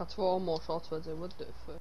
Quand tu vas voir mon char, tu vas dire what the fuck?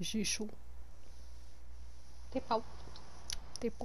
J'ai chaud. T'es pas. T'es pas.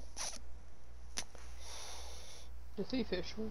Le thé il fait chaud.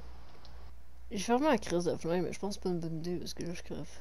J'ai fermé la crise de flingue, mais je pense que c'est pas une bonne idée parce que là je crève.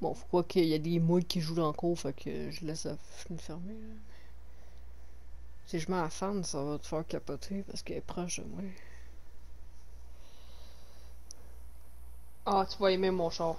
Bon, faut quoi qu'il y a des mouilles qui jouent dans le cours, fait que je laisse la fenêtre fermée. là. Si je mets la fan, ça va te faire capoter parce qu'elle est proche de moi. Ah, tu vas aimer mon char.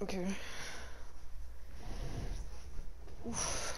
Ok. Ouf.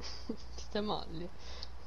C'est tellement laid.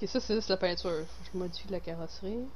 Ok, ça c'est juste la peinture. Faut que je modifie la carrosserie.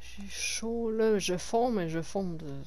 J'ai chaud là, je fonds, mais je fonds de.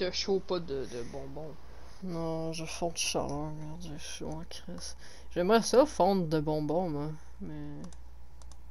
De chaud, pas de, de bonbons. Non, je fonds de chaleur, merde, j'ai chaud en crise. J'aimerais ça fondre de bonbons, moi, mais.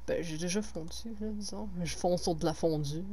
Ben, j'ai déjà fondu, là, disons. Mais je fonds sur de la fondue.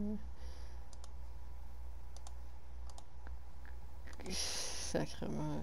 Sacrement.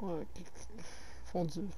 Ouais, fondu.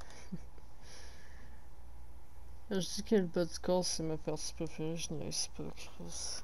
Je dis que le bas du corps c'est ma partie préférée, je ne sais pas, Chris.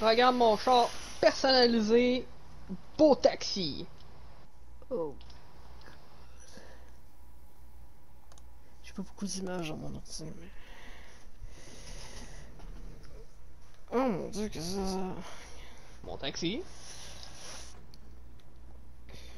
Regarde mon char personnalisé. Beau taxi. Oh. J'ai pas beaucoup d'images dans mon ordi, mais. Oh mon dieu, que ça. Mon taxi.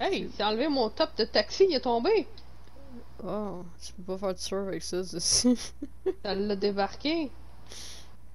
Hey, c'est enlevé mon top de taxi, il est tombé. Oh, tu peux pas faire de surf avec ça, ceci. Ça l'a débarqué.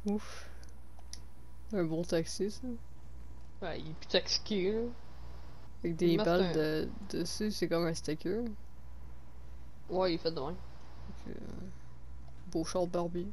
Ouf. Un bon taxi, ça. Ouais, il est plus taxiqué, là. Avec des balles de, dessus, c'est comme un sticker. Ouais, il fait de loin. Puis, euh, beau char Barbie.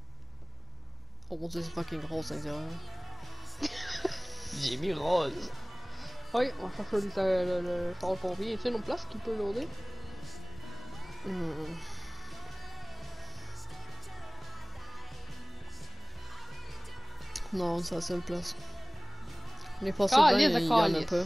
Oh mon dieu, c'est fucking rose à l'intérieur. J'ai mis rose. Oui, on va chercher le, le, le char pompier. Tu sais, une place qui peut loader? Hmm. Non, c'est la seule place. On est passé Calice bien, de il y en a pas.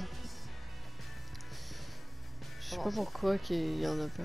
Je sais pas pourquoi qu'il y en a pas.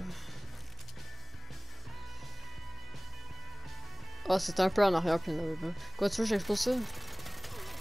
Ah, c'était un peu en arrière puis il y en avait pas. Quoi, tu veux, j'explose ça?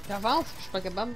J'avance, je suis pas capable.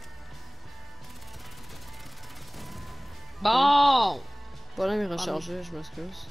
Bon! Voilà, mais rechargé, je m'excuse.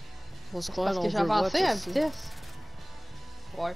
On se croit Parce que Overwatch j'avançais à vitesse. Ouais.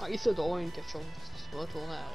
Ah, il se doit une quelque chose. Tu vas tourner à...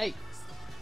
Hey!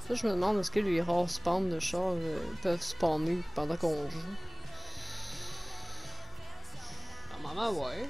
Ça, je me demande est-ce que les rares spawns de chars euh, peuvent spawner pendant qu'on joue? Normalement, ouais.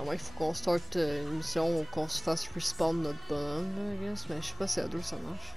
Ah ouais, il faut qu'on starte euh, une mission où qu'on se fasse respawn notre bonhomme, là, I guess. Mais je sais pas si à deux ça marche.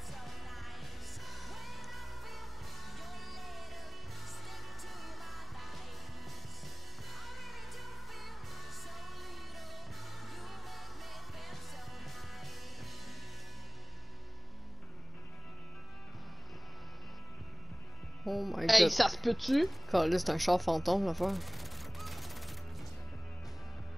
Oh my Hey, god. ça se peut-tu? C'est un char fantôme l'affaire.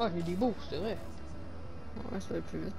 Ah, j'ai des boosts, c'est vrai. Ouais, ça va plus vite.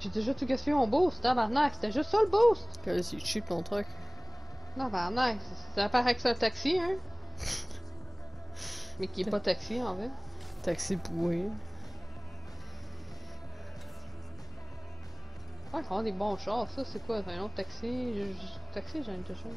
J'ai déjà tout gaspillé mon boost, tabarnak. C'était juste ça le boost. Calais, c'est cheap ton truc. Tabarnak. Ça paraît que c'est un taxi, hein? Mais qui est pas taxi, en fait. Taxi pourri. Ouais, ils des bons chars, ça, c'est quoi? C'est un autre taxi? Je- je- Taxi, j'ai une chose.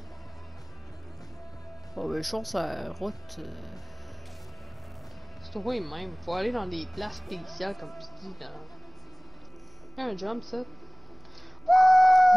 Oh, ben, je pense à la route. euh, C'est trouvé même. Faut aller dans des places spéciales, comme tu dis, dans... Un jump, ça.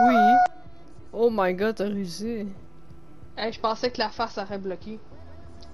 Oui! Oh my god, t'as réussi. Hey, je pensais que la face aurait bloqué.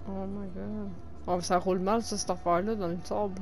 Oh my god. Oh, mais ça roule mal, ça, cette affaire-là, dans le sable.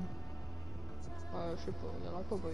Euh, je sais pas, il a l'air pas bien.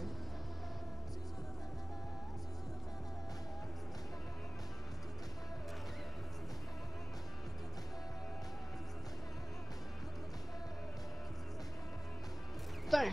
Oui.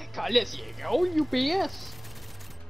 Hey, il est gros, le UPS!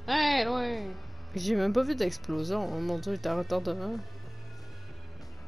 Hey, ouais! J'ai même pas vu d'explosion. Oh mon dieu, il était en retard devant.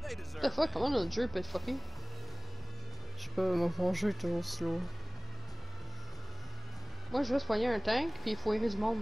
What the fuck, comment notre jeu peut être fucké? Je sais pas, mon, jeu est toujours slow. Moi, je veux soigner un tank, puis il faut errer du monde.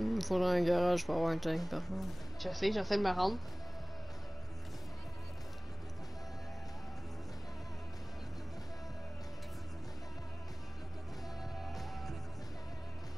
Il me faudrait un garage pour avoir un tank, par contre. Je sais, j'essaie de me rendre.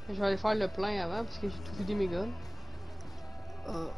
Je vais aller faire le plein avant parce que j'ai tout vidé mes guns. Oh.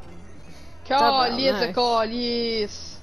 Calice de calice!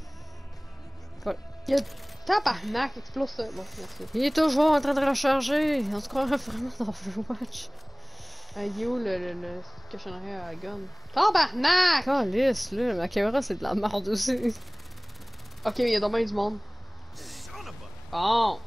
Quoi? Il y a tabarnak, explose ça. Bon, merci. Il est toujours en train de recharger! On se croirait vraiment dans Overwatch. Euh, il est où le, le, le cochonnerie à gun? Tabarnak! Calice, là, ma caméra c'est de la merde aussi. Ok, il y a dommage du monde. Bon!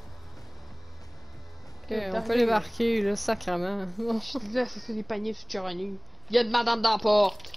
Ok, on peut les marquer, là, sacrement. Je te disais, c'est des paniers sur Chironi. Il y a de madame dans la porte!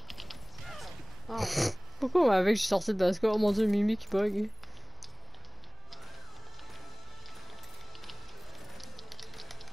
Ah, Pourquoi, moi, avec, je suis sorti de la score? Oh mon dieu, Mimi qui bug.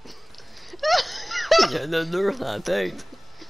Il y en a deux dans la tête.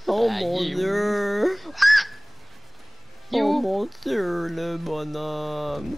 Oh Ah, mon dieu. Est Oh mon dieu, le bonhomme.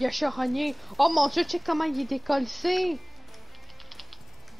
Il a Charonnier. Oh mon dieu, check comment il est décollé.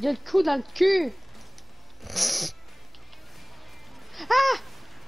Il a le coup dans le cul.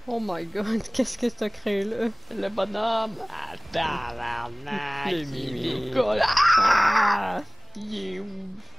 Oh my god, qu'est-ce que t'as créé là? Le bonhomme. Ah, tabarnak. Il mimi. décolle. Ah! Il est où?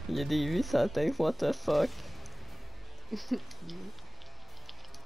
Il y a des vis sur la tête, what the fuck?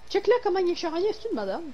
Check là comment il est Charonnier. C'est une madame?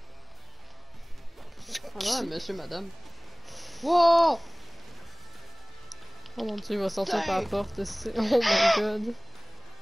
Ah ouais, monsieur, madame. Wow! Oh mon dieu, il va sortir par la porte ici. Oh my god.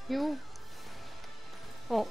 Où? Oh,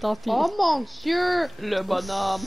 Tant pis. Oh mon dieu! Le bonhomme.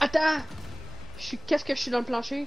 Attends! Je suis. Qu'est-ce que je suis dans le plancher?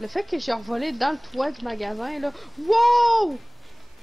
Le fait que j'ai revolé dans le toit du magasin là. Wow!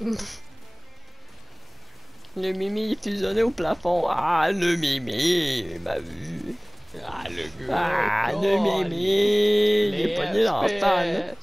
Le mimi est fusionné au plafond. Ah, le mimi, il m'a vu. Ah le Ah, le mimi, il est pogné dans la salle.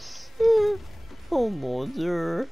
Oh mon dieu.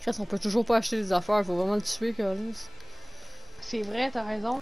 Chris, on peut toujours pas acheter des affaires, faut vraiment le tuer, Carlis. C'est vrai, t'as raison.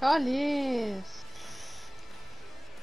Alice!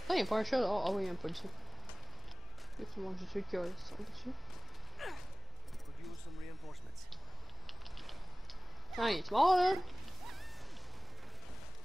Ah, y'a pas un chat. Oh, ah oui, y'a pas dessus. C'est moi, je suis curieux. dessus. Could use some reinforcements. Ah, il est mort là?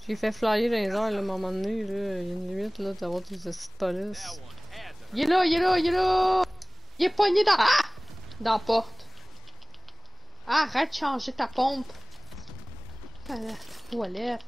J'ai fait flyer dans les airs, là, à un moment donné, là. Il y a une limite, là, d'avoir des police. One had the Il est là, il est là, il est là! Il est pogné dans. Ah! Dans la porte. Arrête de changer ta pompe. Ah, toilette.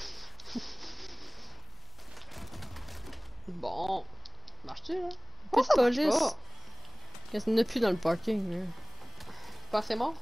bon. Marche-tu là? Marche police. Qu'est-ce qu'il n'y en a plus dans le parking, là? Pas assez mort?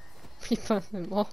Il pense c'est mort.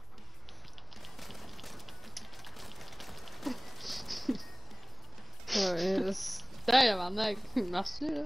Ouais, yes. Tiens, tabarnak. Marche-tu là?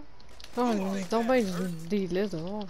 Oh, il est donc ben des laits dehors.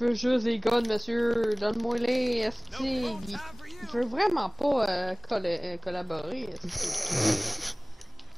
Je veux juste des guns, monsieur. Donne-moi les, esti. il veut vraiment pas euh, colla- euh, collaborer, esti.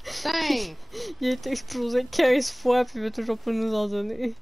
Putain! Il a été explosé 15 fois puis il veut toujours pas nous en donner.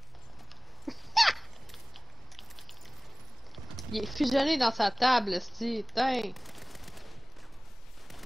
Il est fusionné dans sa table, esti. Putain!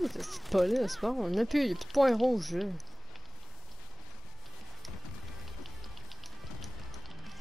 Oh, C'est cette police, bon, on a plus, il y a plus de points rouges là.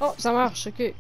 Oh, ça marche, ok.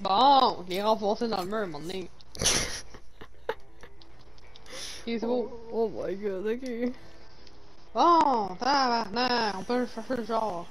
Bon, il est renfoncé dans le mur, moment donné. Il est. Oh, oh my god, ok. Bon, tabarnak, on peut le chercher le genre.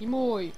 Il mouille.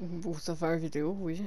Bon, ça fait une vidéo, oui.